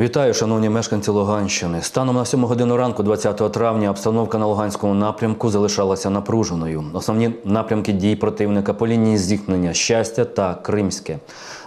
Вітаю, шановні мешканці Луганщини. Станом на 7 годину ранку, 20 травня, обстановка на Луганському напрямку залишалася напруженою. Основні напрямки дій противника по лінії зіткнення щастя та Кримське.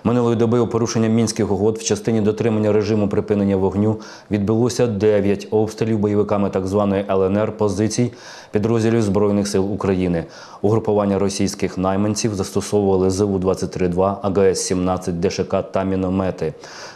Минулої доби у порушення мінських угод в частині дотримання режиму припинення вогню відбулося 9 обстрілів бойовиками так званої ЛНР позицій підрозділів Збройних сил України. Угрупування російських найманців застосовували ЗУ-23-2, АГС-17, ДШК та міномети.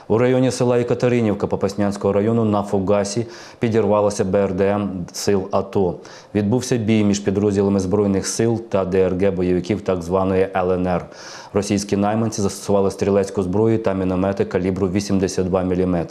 У районі села Екатеринівка Попаснянського району на Фугасі підірвалося БРДМ сил АТО. Відбувся бій між підрозділами Збройних сил та ДРГ бойовиків так званої ЛНР. Російські найманці застосували стрілецьку зброю та міномети калібру 82 мм.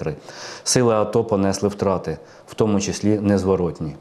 Сили АТО понесли втрати, в тому числі незворотні.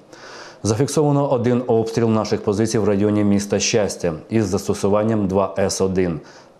Зафіксовано один обстріл наших позицій в районі міста Щастя із застосуванням 2С1,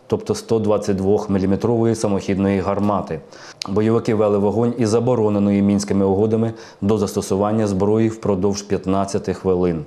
тобто 122-мм самохідної гармати. Бойовики вели вогонь із забороненої мінськими угодами до застосування зброї впродовж 15 хвилин.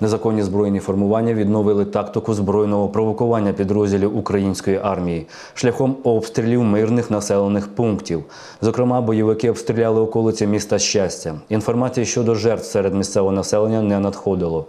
Незаконні збройні формування відновили тактику збройного провокування підрозділів української армії шляхом обстрілів мирних населених пунктів. Зокрема, бойовики обстріляли околиці міста Щастя. Інформації щодо жертв серед місцевого населення не надходило.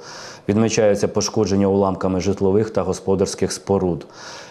Відмічаються пошкодження уламками житлових та господарських споруд.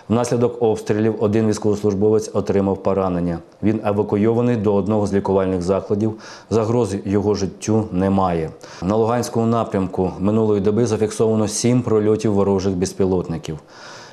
Внаслідок обстрілів один військовослужбовець отримав поранення. Він евакуйований до одного з лікувальних закладів. Загроз його життю немає. На Луганському напрямку минулої доби зафіксовано сім прольотів ворожих безпілотників.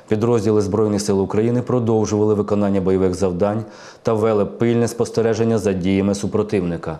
Підрозділи Збройних сил України продовжували виконання бойових завдань та вели пильне спостереження за діями супротивника.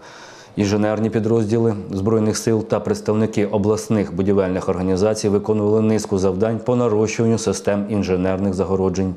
Інженерні підрозділи збройних сил та представники обласних будівельних організацій виконували низку завдань по нарощуванню систем інженерних загороджень.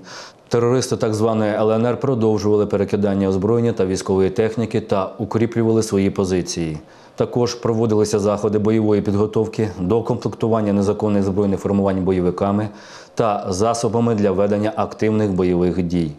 Терористи так званої ЛНР продовжували перекидання озброєння та військової техніки та укріплювали свої позиції. Також проводилися заходи бойової підготовки до комплектування незаконних збройних формувань бойовиками та засобами для ведення активних бойових дій.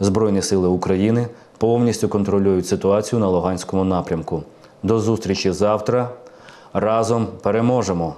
Збройні сили України повністю контролюють ситуацію на Луганському напрямку. До зустрічі завтра. Разом переможемо!